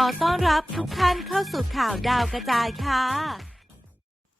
ขอต้อนรับทุกท่านเข้าสู่ข่าวดาวกระจายค่ะ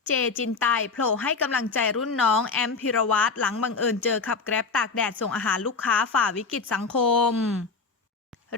เจจินไตโผล่ให้กำลังใจรุ่นน้องแอมพิรวัตรหลังบังเอิญเจอขับแกร็บตากแดดส่งอาหารลูกค้าฝ่าวิกฤตสังคม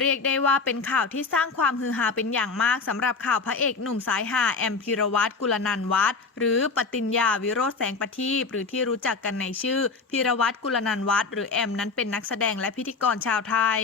เรียกได้ว่าเป็นข่าวที่สร้างความฮือฮาเป็นอย่างมากสำหรับข่าวพระเอกหนุ่มสายหาแอมพิรวัตรกุลนันท์วัฒน์หรือปติญญาวิโรธแสงประทีปหรือที่รู้จักกันในชื่อพิรวัตรกุลนันท์วัฒน์หรือแอมนั้นเป็นนักแสดงและพิธีกรชาวไทย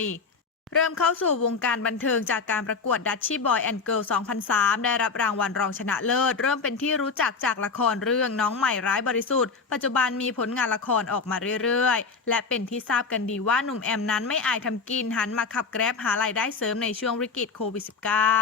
เริ่มเข้าสู่วงการบันเทิงจากการประกวดดัชชี่บอยแอนด์เกิล2003 ได้รับรางวัลรองชนะเลิศ เริ่มเป็นที่รู้จักจากละครเรื่องน้องใหม่ร้ายบริสุทธิ์ ปัจจุบันมีผลงานละครออกมาเรื่อยๆ และเป็นที่ทราบกันดีว่าหนุ่มแอมนั้นไม่อายทำกิน หันมาขับแกร็บหารายได้เสริมในช่วงวิกฤตโควิด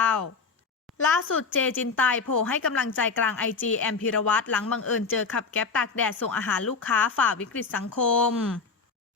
-19 ล่าสุดเจจินไตโผล่ให้กำลังใจกลางไอจีแอมพิรวัตรหลังบังเอิญเจอขับแก๊บตากแดดส่งอาหารลูกค้าฝ่าวิกฤตสังคม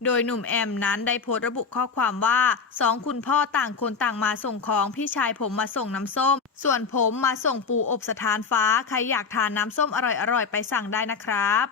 โดยหนุ่มแอมนั้นได้โพสต์ระบุข้อความว่าสองคุณพ่อต่างคนต่างมาส่งของพี่ชายผมมาส่งน้ำส้ม ส่วนผมมาส่งปูอบสถานฟ้า ใครอยากทานน้ำส้มอร่อยๆ ไปสั่งได้นะครับ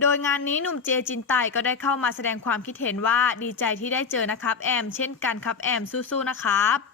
โดยงานนี้หนุ่มเจจินไตก็ได้เข้ามาแสดงความคิดเห็นว่าดีใจที่ได้เจอนะครับแอม เช่นกันครับแอมสู้ๆนะครับ